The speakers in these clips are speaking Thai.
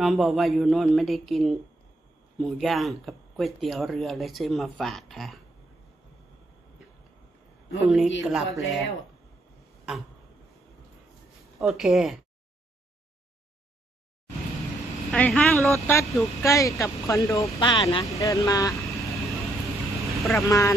น้องบอกว่าอยู่โน่นไม่ได้กินหมูย่างกับก๋วยเตี๋ยวเรือเลยซื้อมาฝากค่ะพรุ่งนี้กลับแล้วอ้าวโอเค ไอห้างโลตัสอยู่ใกล้กับคอนโดป้านะ เดินมาประมาณ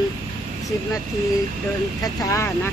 สิบนาทีเดินช้าๆนะ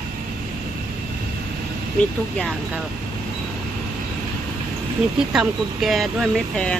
มีทุกอย่างครับ มีที่ทำกุญแจด้วยไม่แพง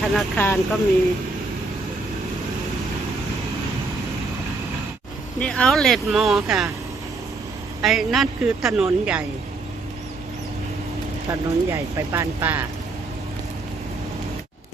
ธนาคารก็มี นี่เอาเลดมอค่ะ ไอ้นั่นคือถนนใหญ่ ถนนใหญ่ไปบ้านป้า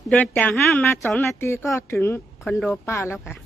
เดินจากห้างมาสองนาทีก็ถึงคอนโดป้าแล้วค่ะ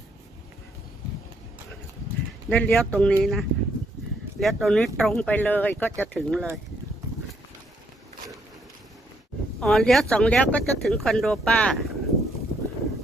เดินเลี้ยวตรงนี้นะ เลี้ยวตรงนี้ตรงไปเลยก็จะถึงเลย อ๋อเลี้ยวสองเลี้ยวก็จะถึงคอนโดป้า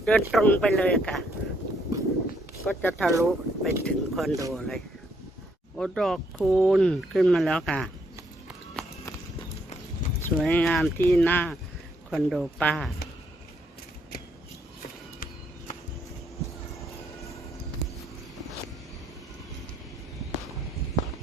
เดินตรงไปเลยค่ะ ก็จะทะลุไปถึงคอนโดเลย โอดอกคูณขึ้นมาแล้วค่ะ สวยงามที่หน้าคอนโดป้า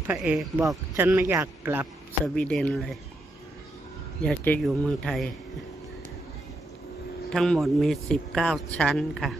พระเอกบอกฉันไม่อยากกลับสวีเดนเลย อยากจะอยู่เมืองไทย ทั้งหมดมีสิบเก้าชั้นค่ะ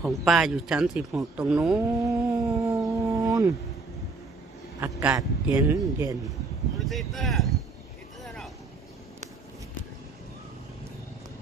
ของป้าอยู่ชั้นสิบหกตรงนู้น อากาศเย็นเย็น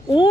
โอ้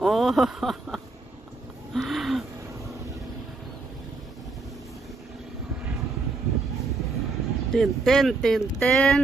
โอ้ ตื่นเต้น ตื่นเต้น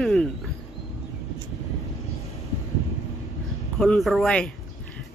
คนรวย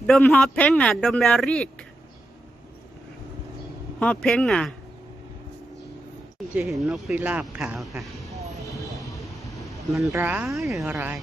ดมฮอเพ้งอะ ดมแบริกฮอเพ้งอะ จะเห็นนกพิราบขาวค่ะ มันร้ายอะไราย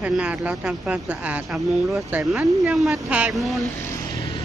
ขนาดเราทำความสะอาดเอามุงลวดใส่มันยังมาถ่ายมูล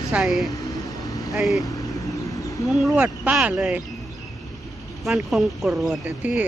ใส่ ไอ้มุงลวดป้าเลย มันคงโกรธที่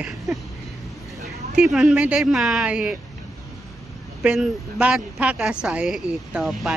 ที่มันไม่ได้มาเป็นบ้านพักอาศัยอีกต่อไป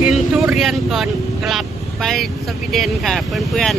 กินทุเรียนก่อนกลับไปสวีเดนค่ะเพื่อน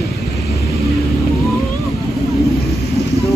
ๆ ดู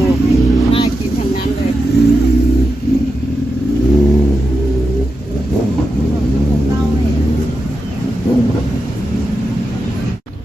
น่ากินทั้งนั้นเลย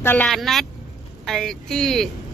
ตลาดนัด ไอ้ที่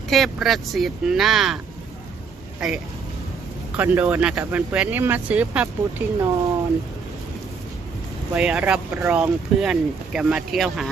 เทพประสิทธิ์หน้า ไอ้คอนโดนะคะเพื่อนๆนี่มาซื้อผ้าปูที่นอน ไว้รับรองเพื่อนจะมาเที่ยวหา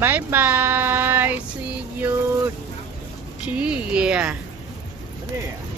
บายบาย see you ที่เยีย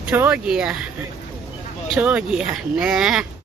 โชเยียโชเยียแน่